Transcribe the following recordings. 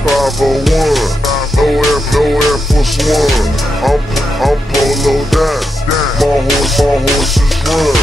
501. No Air, no Air Force One. I'm, I'm polo down. My horse, my horses run.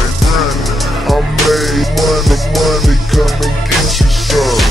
I made money, money, come and get you some.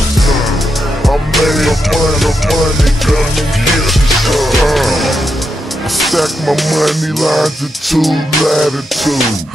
I made money, money, come and get you some. I stack my money two latitude.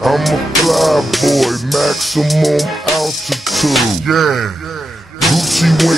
I'm a fly boy, maximum altitude. Yeah.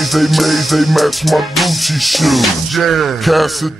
They made, they match my Gucci shoes. Yeah. Cast in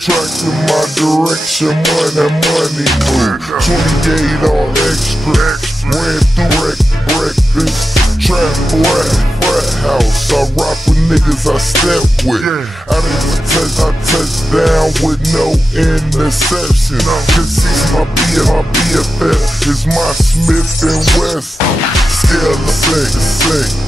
my direction, money, money move. 28 all extra, ran through wreck, breakfast. Trap frat, frat house. I rock with niggas I step with. I didn't touch, I touch down with no interception. Cause he's my BF, my BFF is my Smith and Wesson. Scale of sink, sink.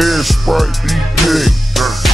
Air Sprite EP.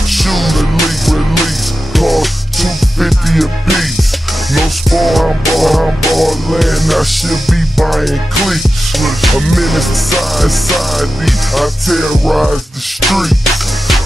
Shoot elite release. Cost 250 a piece. No spar, I'm ball, I'm ballin'. I should be buying cleats. A minute side, side I terrorize the streets.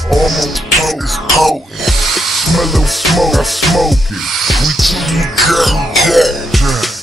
Almost post, potent. Smell of smoke, I smoke it. We two got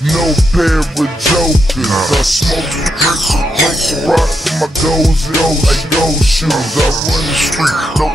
No pair of jokers. I smoke, drink, drink, rock my goals, goals, like gold shoes. I run the street, no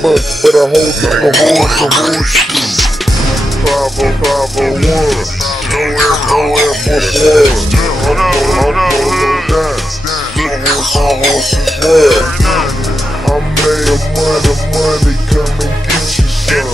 bus, but I hold up a horse, a horseshoe. 50501, no air, no air force one. I'm going down. My horse, my horse is red. I made money, money, come and get you some.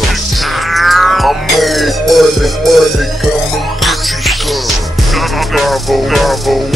I made money, money, come and get you some. 50501,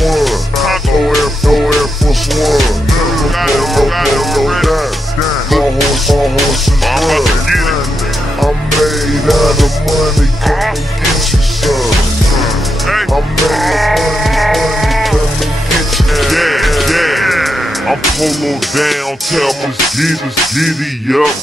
polo down, tell us get us giddy up.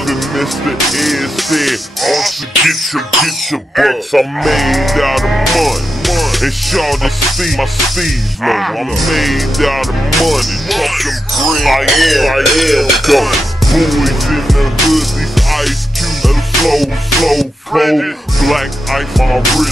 Even Mr. Ed said, also get your, get your bucks. I'm made out of money. And y'all Shawty see my sleeves low. I'm made out of money. Fucking bread. I am, I am done. Boys in the hood, these ice cubes slow, slow, cold. Black ice, my wrist frigid. Daddy, I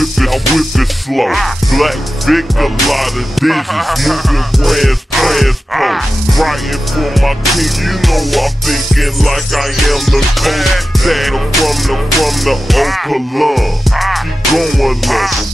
whip it, I whip it slow. Black Vic, a lot of digits. Moving brands, plans, post. Writing for my king, you know I'm thinking like I am the coach. Dad, from the, from the Oklahoma. Keep going level.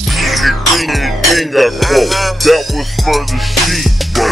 King, king, got quote. That was for the sheep, bro.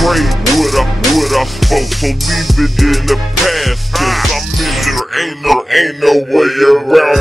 Trade what I, what I spoke, so leave it in the past. Cause I'm in there, ain't no, ain't no way around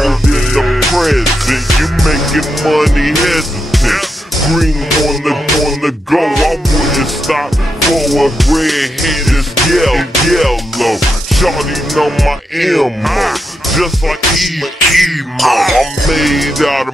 You making money hesitant. Green on the, on the go, I wouldn't stop for a redhead is yell, yellow. Shawty know my MO, just like E, emo. I'm made out of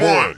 money,